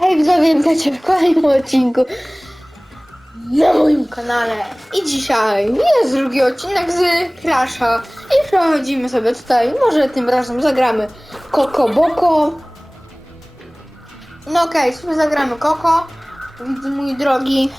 Hej, widzowie, witajcie w kolejnym odcinku na moim kanale. I dzisiaj jest drugi odcinek z Crasha. I przechodzimy sobie tutaj, może tym razem zagramy Koko Boko. No okej, sobie zagramy Koko, widz mój drogi.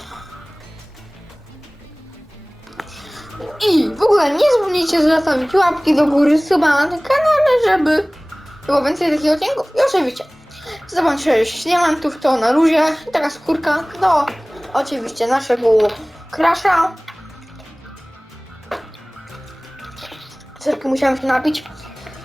I w ogóle nie zapomnijcie zostawić łapki do góry, suba na tym kanale, żeby było więcej takich odcinków. I oczywiście Zobacz, 6 diamentów to na luzie. I taka skórka do oczywiście naszego krasza. Cyrki musiałem się napić.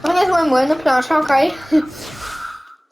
To nie jest mój młyn, plansza, okej.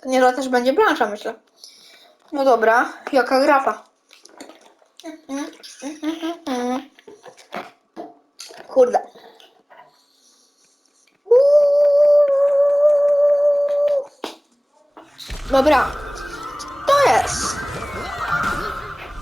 To nie też będzie plansza, myślę. No dobra, jaka grafa. Kurde. Uuu. Dobra. To jest.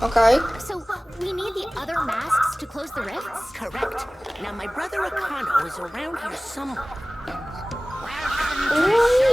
Okej. So we need the other masks to close the rifts? Correct. Now, my brother Akano is around here somewhere.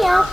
Ja.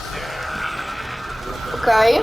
Okej.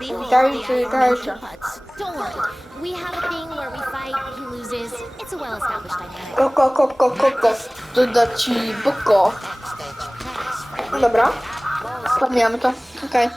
Witajcie, witajcie. Don't worry. We have a thing where we fight, he loses. It's a well-established dynamic. Koko, koko, koko. Doda ci boko. No dobra. Pomijamy to. Okej.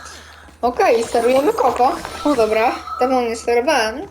Okej, sterujemy koko. O dobra. Dawno nie sterowałem.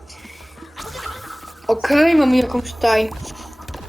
Okej, mamy jakąś tutaj.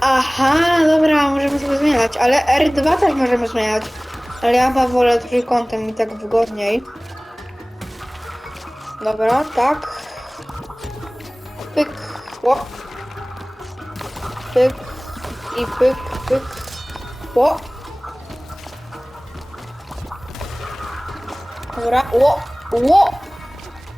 Aha, dobra, możemy sobie zmieniać, ale R2 też możemy zmieniać. Ale ja chyba wolę trójkątem mi tak wygodniej. Dobra, tak. Pyk. O. Pyk. I pyk, pyk. O. Dobra, ło, ło.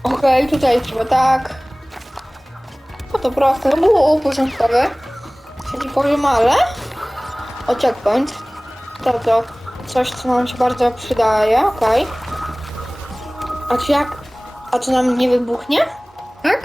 Okej, tutaj trzeba tak. No to proste, to było początkowe. Trzeci poziom, ale... O, checkpoint. To to coś, co nam się bardzo przydaje, okej. A czy jak... A czy nam nie wybuchnie? Tak?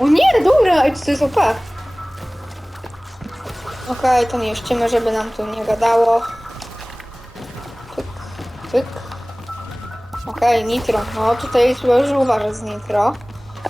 O nie, dobra, ej, to jest OP. Okej, to niszczymy, żeby nam tu nie gadało. Okej, nitro. No tutaj trzeba już uważać z nitro.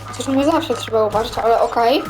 Chociaż nie zawsze trzeba uważać, ale okej.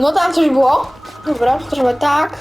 No tam coś było. Dobra, to trzeba tak.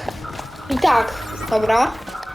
I tak. Dobra.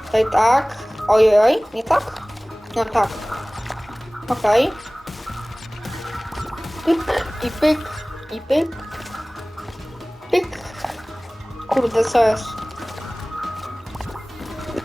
Tutaj tak. Ojej, nie tak? No tak. Okej. Pyk i pyk i pyk. Pyk. Kurde, co jest?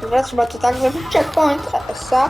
Dobra, trzeba to tak zrobić. Checkpoint. Esa.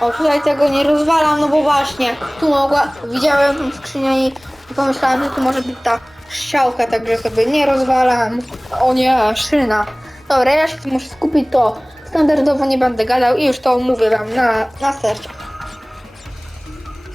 O, tutaj tego nie rozwalam, no bo właśnie. Tu mogła, widziałem tą skrzynię i pomyślałem, że tu może być ta strzałka, także sobie nie rozwalam. O nie, szyna. Dobra, ja się muszę skupić, to standardowo nie będę gadał i już to mówię wam na, na serce.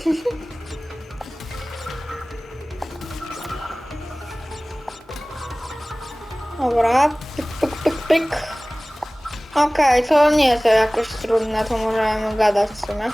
Dobra, pyk, pyk, pyk, pyk. Okej, to nie jest to jakoś trudne, to możemy gadać w sumie.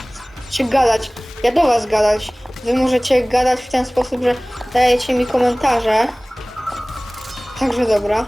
Czy gadać? Ja do was gadać. Wy możecie gadać w ten sposób, że dajecie mi komentarze. Także dobra.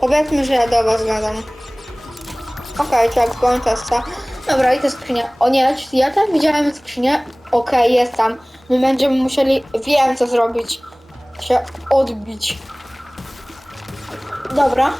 Powiedzmy, że ja do was gadam. Okej, okay, tak, komentarza. Dobra, i ta skrzynia. O nie, ja tam widziałem skrzynię? Okej, jest tam. My będziemy musieli, wiem co zrobić. Się odbić. Dobra.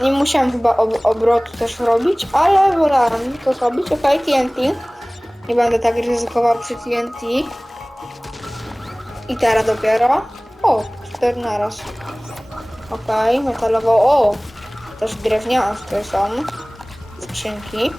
Nie, musiałem chyba ob obrotu też robić, ale wolałem to zrobić. Ok, TNT. Nie będę tak ryzykował przy TNT. I teraz dopiero. O, cztery naraz. Ok, metalowo. O, też drewniane są. Skrzynki.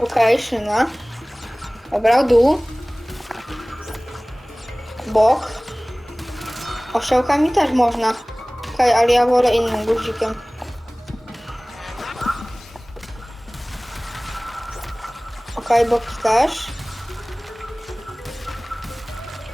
Ok, szyna. Dobra, dół. Bok. Osiołkami też można. Okej, ale ja wolę innym guzikiem. Okej, boki też.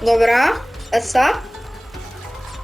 Dobra, Esa.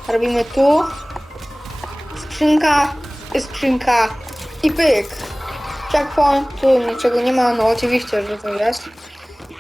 Robimy tu. Skrzynka, skrzynka i pyk. Checkpoint, tu niczego nie ma, no oczywiście, że to jest.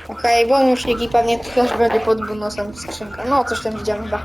Okej, bonusniki pewnie też będzie pod bonusem skrzynka. No, coś tam widziałem chyba.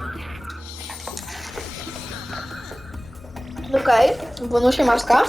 Okej, w bonusie maska.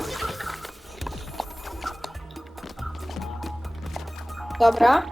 Dobra.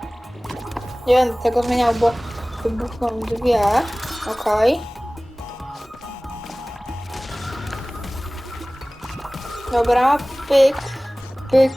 Nie będę tego zmieniał, bo wybuchną dwie. Okej. Dobra, pyk, pyk.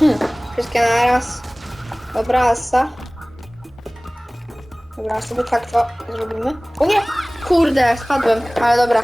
Hm, wszystkie naraz. Dobra, asa. Dobra, sobie tak to zrobimy. O nie! Kurde, spadłem, ale dobra.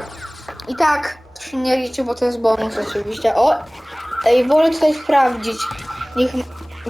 I tak, to się nie liczy, bo to jest bonus oczywiście. O! Ej, wolę tutaj sprawdzić, niż,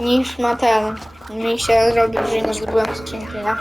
niż ma ten. Mi się zrobi, że nie zdobyłem skrzynki, nie?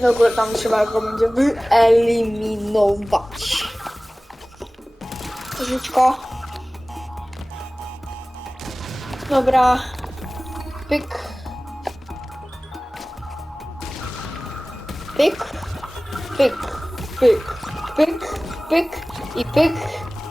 W ogóle tam trzeba go będzie wyeliminować. Żyćko. Dobra. Pyk. Pyk. Pyk. Pyk. Pyk. Pyk. I pyk.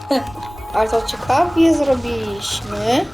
Ale to ciekawie zrobiliśmy.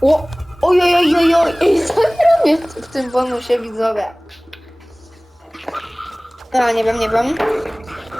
O! Oj, oj, oj, oj, oj. Co ja robię w, tym bonusie, widzowie? A, nie wiem, nie wiem.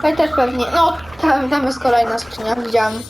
Ale też pewnie. No, tam, tam jest kolejna skrzynia, widziałam.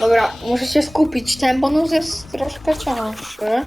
Dobra, muszę się skupić. Ten bonus jest troszkę cięższy.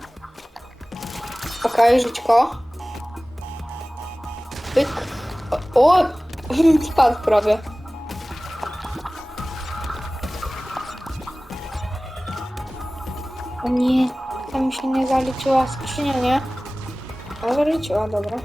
Okej, żyćko. Pyk. O! Spadł prawie. O nie, tam się nie zaliczyła skrzynia, nie? A zaliczyła, dobra.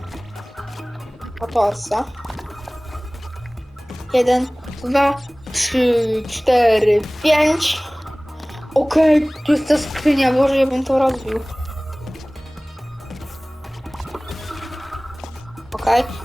Oto asa. Jeden, dwa, trzy, cztery, pięć. Okej, tu jest ta skrzynia, Boże, ja bym to rozbił.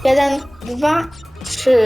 Jeden, dwa, trzy,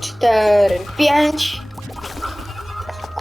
cztery, pięć.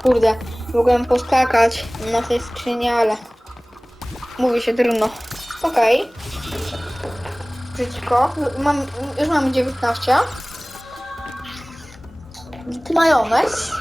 Kurde, mogłem poskakać na tej skrzyni, ale mówi się trudno. Okej. Żyćko, mam, już mamy 19. Majonez.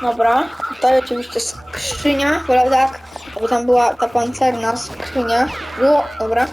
Dobra, tutaj oczywiście skrzynia, ale tak, bo tam była ta pancerna skrzynia. O, dobra.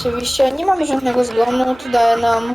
Oczywiście nie mamy żadnego zgonu, tu daje nam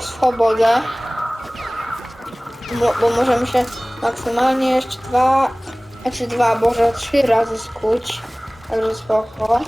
swobodę. Bo, bo możemy się maksymalnie jeszcze dwa, znaczy dwa, boże trzy razy skuć. Także spoko.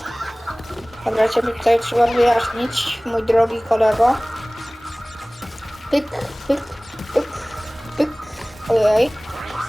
Dobra, ciebie tutaj trzeba wyjaśnić, mój drogi kolego. Pyk, pyk, pyk, pyk. Ojej,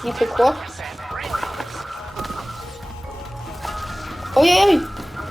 nie pykło. Ojej,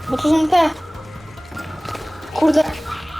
bo to są te. Kurde,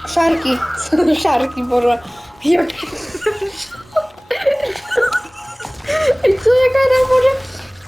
szarki. Szarki, Boże. Jak... Ej, co ja gadam, Boże?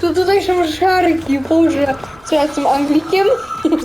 To tutaj są szarki, Boże. Co ja jestem Anglikiem?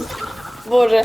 Boże.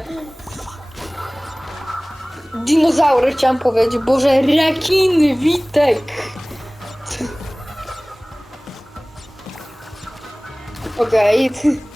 Dinozaury chciałam powiedzieć. Boże, rekiny, Witek. Okej. W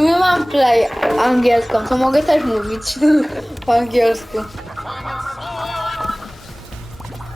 sumie mam play angielską, to mogę też mówić po angielsku.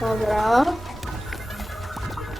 Dobra.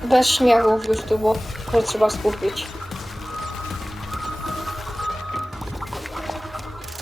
Bez śmiechów już tu, bo to trzeba skupić.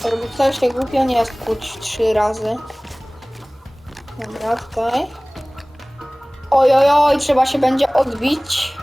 Jakby coś się głupio nie skuć trzy razy. Dobra, tutaj. Oj, oj, oj, trzeba się będzie odbić.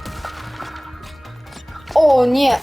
O nie!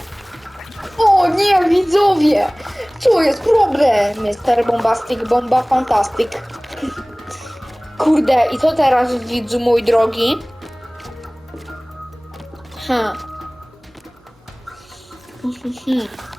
O nie, widzowie! Co jest problem? Mister Bombastic, bomba fantastic. Kurde, i co teraz, widzu mój drogi? Ha.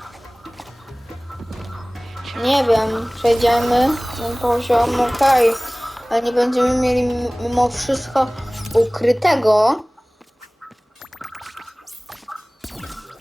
Nie wiem, przejdziemy na poziom, okej. Ale nie będziemy mieli mimo wszystko ukrytego.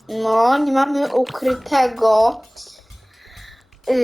No, nie mamy ukrytego yy,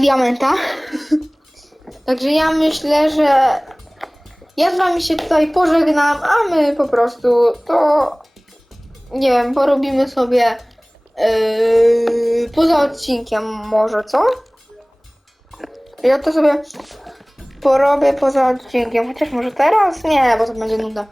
diamenta. Także ja myślę, że ja z wami się tutaj pożegnam, a my po prostu to nie wiem, porobimy sobie yy, poza odcinkiem może, co? Ja to sobie porobię poza odcinkiem, chociaż może teraz? Nie, bo to będzie nuda.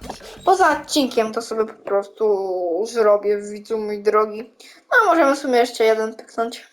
Poza odcinkiem to sobie po prostu zrobię, widzu mój drogi. No, możemy sobie jeszcze jeden pyknąć.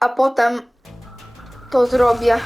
A potem to zrobię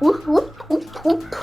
Łup, łup, łup, łup.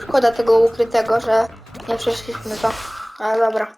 Szkoda tego ukrytego, że nie przeszliśmy to. Ale dobra.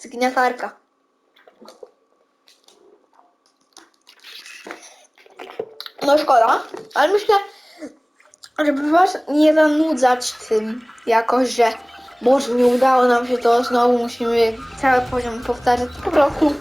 Zgniatarka. No szkoda, ale myślę, żeby was nie zanudzać tym jakoś, że może nie udało nam się to, znowu musimy cały poziom powtarzać, po prostu.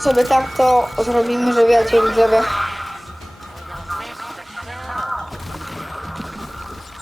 Sobie tak to zrobimy, że wiecie widzowie,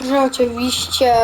że oczywiście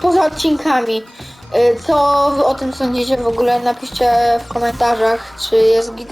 poza odcinkami y, co wy o tym sądzicie w ogóle napiszcie w komentarzach czy jest git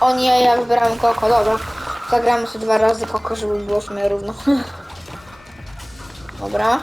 o nie ja wybrałem koko dobra zagramy sobie dwa razy koko żeby było w sumie równo dobra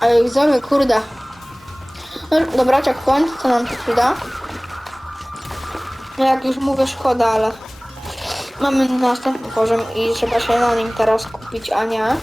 ale widzowie kurde no, dobra checkpoint co nam się przyda no jak już mówię szkoda ale Mamy następny poziom i trzeba się na nim teraz skupić, a nie.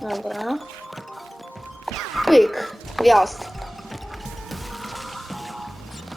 Dobra. Pyk. Gwiazd.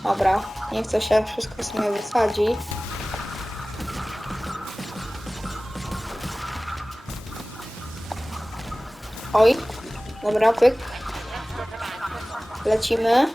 Dobra. Niech to się wszystko w sumie wysadzi. Oj. Dobra, pyk. Lecimy.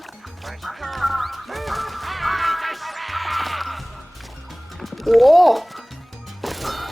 Ło!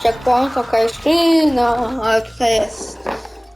Checkpoint, okej, okay. no, ale tutaj jest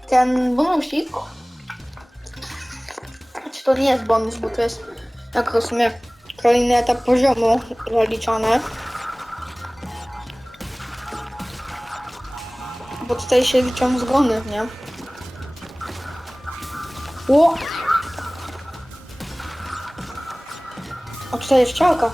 ten bonusik. Czy to nie jest bonus, bo to jest jako w sumie kolejny etap poziomu zaliczony. Bo tutaj się liczą zgony, nie? Ło! A tutaj jest ciałka.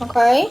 Okej.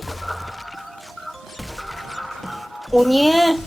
O nie!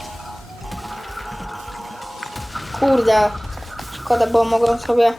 Kurde. Szkoda, bo mogłem sobie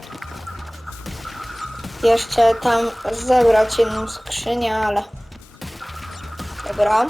jeszcze tam zebrać jedną skrzynię, ale... Dobra.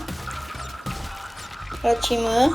Lecimy.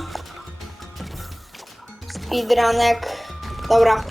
Speedrunek. Dobra.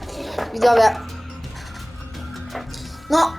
Widzowie. No,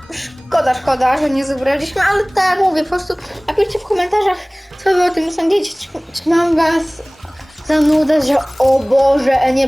szkoda, szkoda, że nie zebraliśmy, ale tak jak mówię, po prostu napiszcie w komentarzach, co wy o tym sądzicie, czy, czy mam was zanudzać, że o Boże, nie,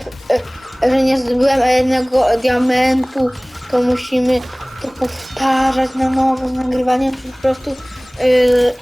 e, że nie zdobyłem jednego diamentu, to musimy to powtarzać na nowo z nagrywaniem, czy po prostu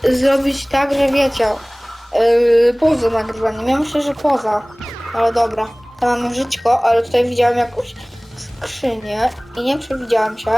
e, zrobić tak, że wiecie, e, poza nagrywaniem, ja myślę, że poza, ale dobra, tam mamy żyćko, ale tutaj widziałem jakąś skrzynię i nie przewidziałam się.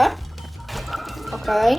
Okej.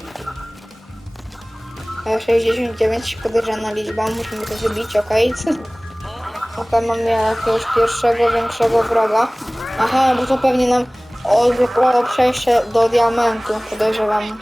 Okay. 69 podejrzana liczba, musimy to zrobić, okej. Okej, mamy jakiegoś pierwszego, większego wroga. Aha, bo to pewnie nam odblokowało przejście do diamentu, podejrzewam.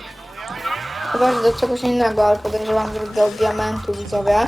Chyba, że do czegoś innego, ale podejrzewam, że do diamentu, widzowie.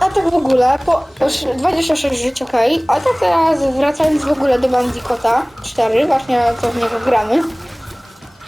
A tak w ogóle, po, już 26 żyć, okej. A tak teraz wracając w ogóle do Bandicota 4, właśnie co w niego gramy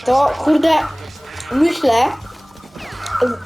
to kurde myślę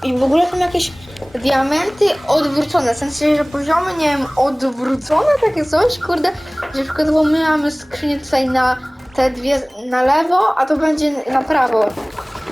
i w ogóle są jakieś diamenty odwrócone, w sensie, że poziomy, nie wiem, odwrócone, takie coś, kurde, że przykładowo my mamy skrzynię tutaj na te dwie na lewo, a to będzie na prawo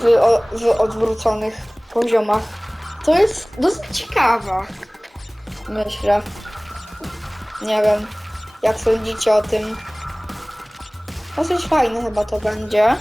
w, o, w odwróconych poziomach. To jest dosyć ciekawe, myślę. Nie wiem, jak sądzicie o tym. Dosyć fajne chyba to będzie.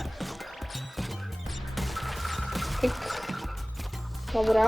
Dobra.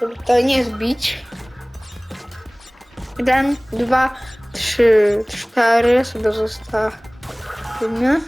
Żeby to nie zbić. Jeden, dwa, trzy, cztery. Sobie zostawimy.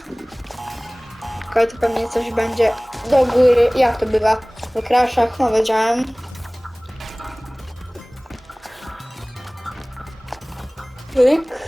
Okej, to pewnie coś będzie do góry. Jak to bywa? W kraszach, no wiedziałem. Pyk.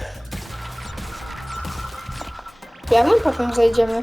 Jak my potem zejdziemy?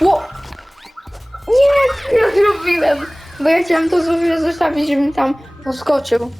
Ło! Nie, ja zrobiłem! Bo ja chciałem to sobie zostawić, żebym tam poskoczył.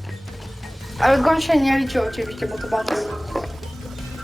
Ale gon się nie liczy oczywiście, bo to bardzo.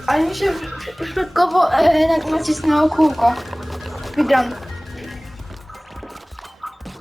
Ale mi się przypadkowo e, nacisnęło kółko. Wygram.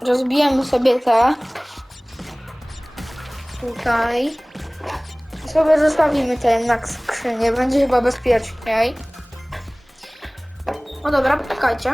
Rozbijemy sobie te. Tutaj. sobie zostawimy te jednak skrzynię, będzie chyba bezpieczniej. No dobra, poczekajcie.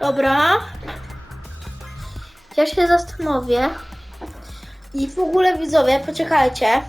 Dobra. Ja się zastanowię. I w ogóle widzowie, poczekajcie.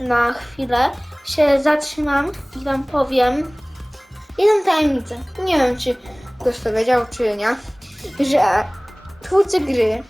Na chwilę się zatrzymam i wam powiem jedną tajemnicę. Nie wiem, czy ktoś to wiedział, czy nie. Że twórcy gry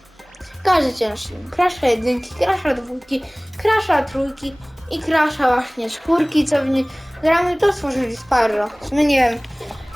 każdy cięższy. Krasza jedynki, krasza dwójki, krasza trójki i krasza właśnie czwórki, co w nie gramy, to stworzyli Sparrow. W sumie nie wiem,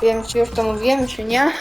wiem czy już to mówiłem, czy nie.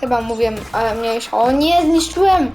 Chyba mówiłem, ale mniejsza. O nie, zniszczyłem!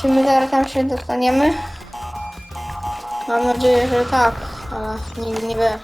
Czy my zaraz tam się dostaniemy? Mam nadzieję, że tak, ale nigdy nie wie.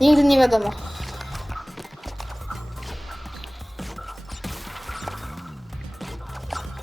Nigdy nie wiadomo.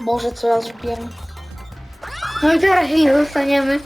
Boże, co ja zrobiłem? No i teraz się nie dostaniemy.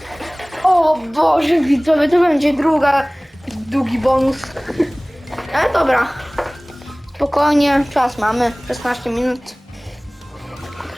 O Boże, widzowie, to będzie druga, drugi bonus. Ale dobra. Spokojnie, czas mamy. 16 minut.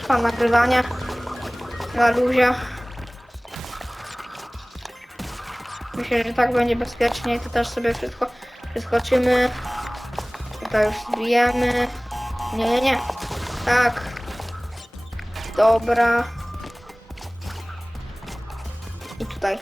Trwa nagrywanie. Na luzie. Myślę, że tak będzie bezpieczniej. To też sobie wszystko przeskoczymy. Tutaj już zbijemy. Nie, nie, nie. Tak. Dobra. I tutaj.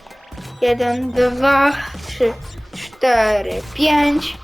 Jeden, dwa, trzy, cztery, pięć.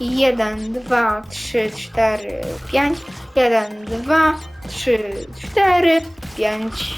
Jeden, dwa, trzy, cztery, pięć. Jeden, dwa, trzy, cztery, pięć.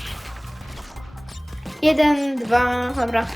Jeden, dwa, dobra.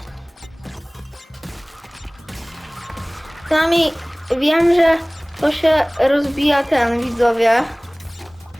Sami wiem, że to się rozbija ten widzowie.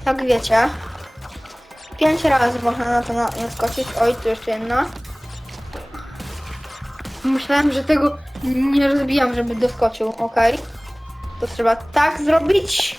Tak wiecie. Pięć razy można na to na- naskoczyć. Oj, tu jeszcze jedna. Myślałem, że tego nie rozbijam, żeby doskoczył. Ok. To trzeba tak zrobić.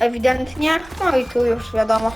Ewidentnie. No i tu już wiadomo.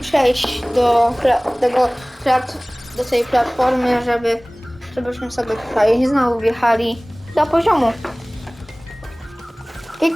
Przejść do tego do tej platformy, żeby żebyśmy sobie tutaj znowu wjechali do poziomu. Pyk.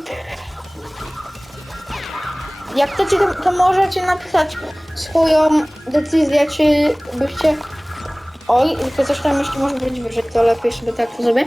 Jak chcecie, to, to możecie napisać swoją decyzję, czy byście... Oj, tylko coś tam jeszcze może być wyżej, to lepiej sobie tak to zrobię.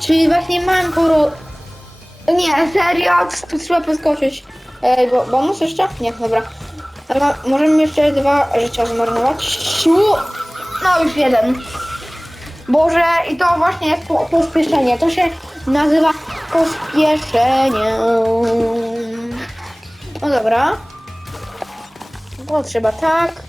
Czyli właśnie mam poro... Nie, serio, tu trzeba poskoczyć. Ej, bo bonus jeszcze? Nie, dobra. Ma, możemy jeszcze dwa życia zmarnować. Siu! No już jeden. Boże, i to właśnie jest po, pospieszenie. To się nazywa pospieszenie. No dobra. Bo trzeba tak.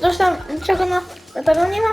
Tam, niczego na, na pewno nie ma?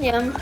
Nie wiem.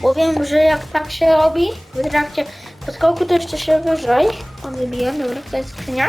Bo wiem, że jak tak się robi w trakcie podskoku, to jeszcze się wyżej. On wybije, dobra, to jest skrzynia.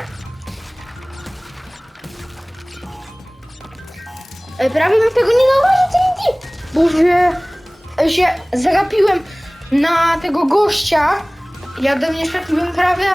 Ej, Prawie bym tego nie zauważył TNT! Boże, się zagapiłem na tego gościa. Ja do mnie szedł bym prawie...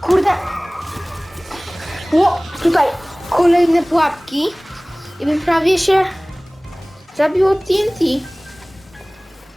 Kurde. Ło, tutaj kolejne pułapki. I bym prawie się zabiło TNT.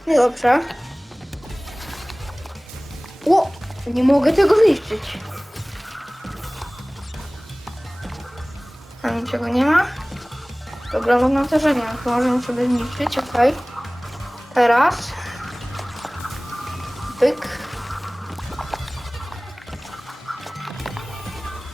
Niedobrze. Ło, nie mogę tego zniszczyć. A niczego nie ma. Wygląda na to, że nie. Możemy sobie zniszczyć, ok. Teraz. Pyk.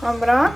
Dobra.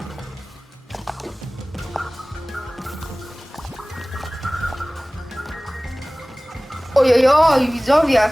Ojojoj, widzowie.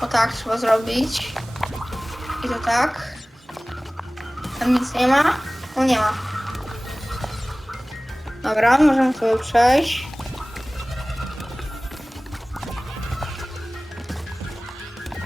O tak trzeba zrobić. I to tak. Tam nic nie ma? No nie ma. Dobra, możemy sobie przejść.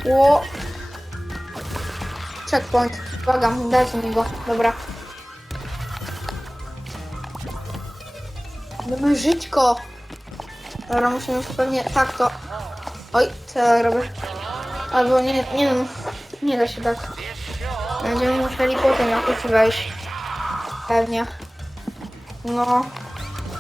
Ło. Checkpoint. Błagam, dajcie mi go. Dobra. Mamy żyćko. Dobra, musimy pewnie tak to... Oj, co ja robię? Albo nie, nie wiem, nie da się tak. Będziemy musieli potem jakoś wejść. Pewnie. No.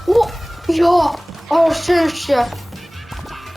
O! Jo! O, szczęście!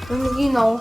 Bym zginął.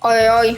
Oj, oj.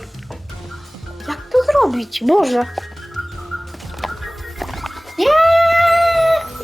Jak to zrobić? Boże.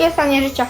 Jest stanie życia.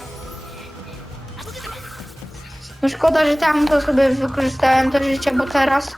No szkoda, że tam to sobie wykorzystałem to życie, bo teraz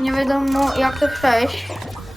nie wiadomo jak to przejść.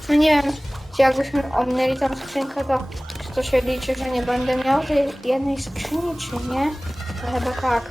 No nie wiem, czy jakbyśmy ominęli tam skrzynkę, to czy to się liczy, że nie będę miał tej jednej skrzyni, czy nie? To chyba tak.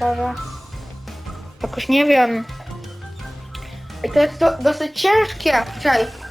Boże. Jakoś nie wiem. I to jest do, dosyć ciężkie. Czekaj.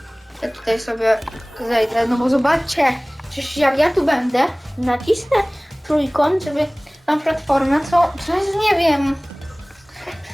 Ja tutaj sobie zejdę, no bo zobaczcie. Przecież jak ja tu będę, nacisnę trójkąt, żeby tam platformę, to, to jest, nie wiem.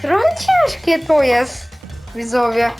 Trochę ciężkie to jest, widzowie.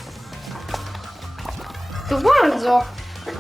To bardzo.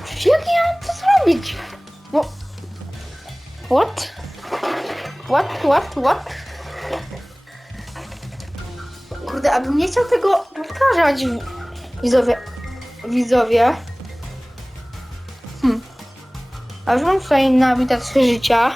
Przecież jak ja mam to zrobić? Bo... What? What, what, what? Kurde, abym nie chciał tego powtarzać, widzowie. Widzowie. Hmm. A już mam tutaj nabite trzy życia.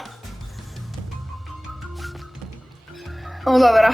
No dobra.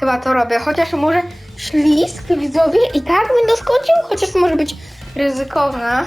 Chyba to robię. Chociaż może ślisk, widzowie, i tak bym doskoczył, chociaż to może być ryzykowne.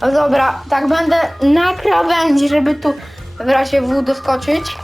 No dobra, tak będę na krawędzi, żeby tu w razie W doskoczyć.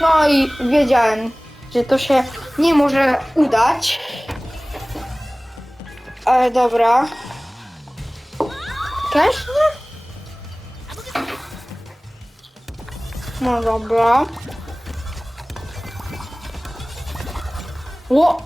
No i wiedziałem, że to się nie może udać. Ale dobra. Też? No dobra. Ło!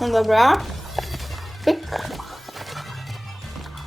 No dobra. Pyk.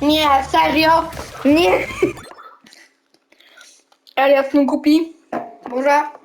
Nie, serio? Nie. Elias nie kupi. Boże.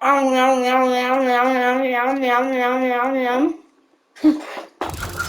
Am, am, am, am, am, am, am, am.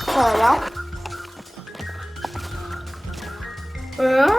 Dobra. Eee.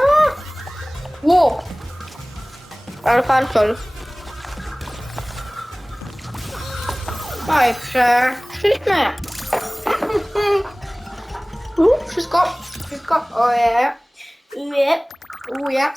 Ło. Ale parcel. Oj, przeszliśmy. Wszystko, wszystko, oje. Uje, uje.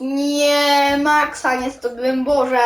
Nie, Maxa nie zdobyłem, Boże.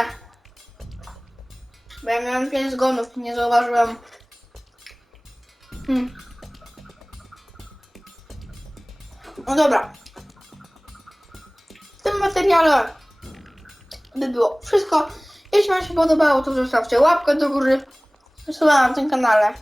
Bo ja miałem 5 zgonów, nie zauważyłem. Hmm. No dobra. W tym materiale by było wszystko. Jeśli Wam się podobało, to zostawcie łapkę do góry. Subskrybujcie na tym kanale.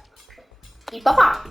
I pa pa!